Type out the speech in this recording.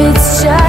it's just